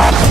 Ah!